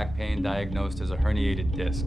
back pain diagnosed as a herniated disc.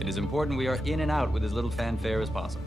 It is important we are in and out with as little fanfare as possible.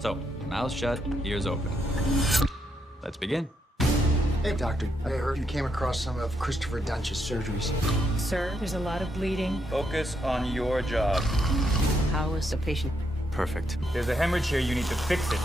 So, mouth shut, ears open. Let's begin. Hey, doctor. I heard you came across some of Christopher Duntsch's surgeries. Sir, there's a lot of bleeding. Focus on your job. How is the patient? Perfect. There's a hemorrhage here, you need to fix it.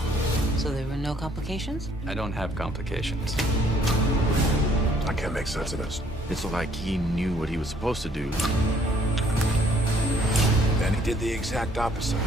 So there were no complications? I don't have complications. I can't make sense of this. It's like he knew what he was supposed to do. Then he did the exact opposite.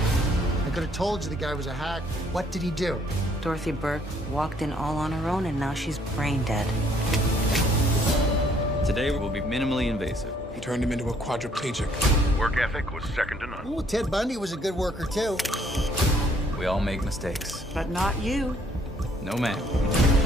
I could have told you the guy was a hack. What did he do? Dorothy Burke walked in all on her own and now she's brain dead. Today we will be minimally invasive. He turned him into a quadriplegic. Work ethic was second to none. Well, Ted Bundy was a good worker, too. We all make mistakes. But not you. No man.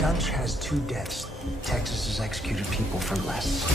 Duntsch has two deaths. Texas has executed people for less.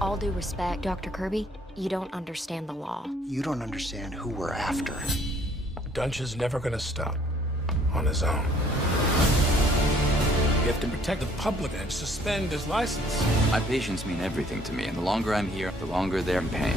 All due respect, Dr. Kirby, you don't understand the law. You don't understand who we're after. Duntsch is never gonna stop on his own. You have to protect the public and suspend his license. My patients mean everything to me, and the longer I'm here, the longer they're in pain.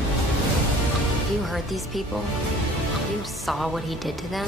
You heard these people. You saw what he did to them.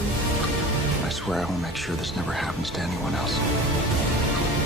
I swear I will make sure this never happens to anyone else.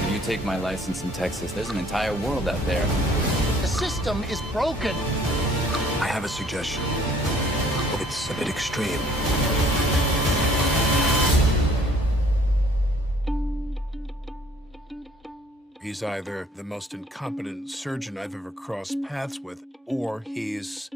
If you take my license in Texas, there's an entire world out there. The system is broken. I have a suggestion. It's a bit extreme. He's either the most incompetent surgeon I've ever crossed paths with, or he's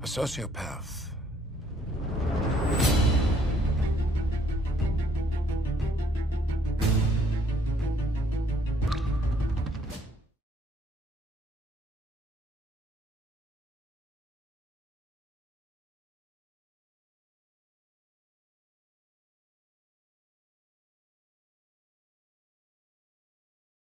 a sociopath.